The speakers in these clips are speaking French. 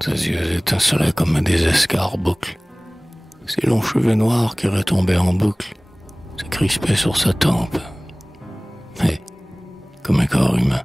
Ses yeux étincelaient comme des escarboucles. Ses longs cheveux noirs qui retombaient en boucle se crispaient sur sa tempe. Et, comme un corps humain,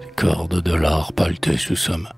les cordes de l'art paletaient sous sa main.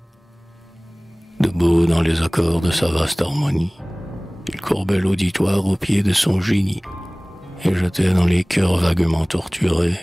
Debout dans les accords de sa vaste harmonie, il courbait l'auditoire au pied de son génie et jetait dans les cœurs vaguement torturés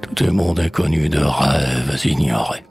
tout un monde inconnu de rêves ignorés.